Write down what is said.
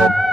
you.